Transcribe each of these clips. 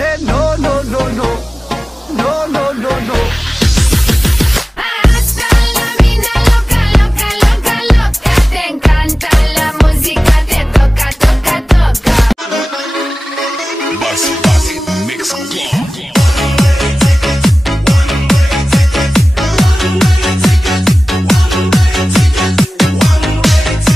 no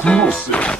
exclusive.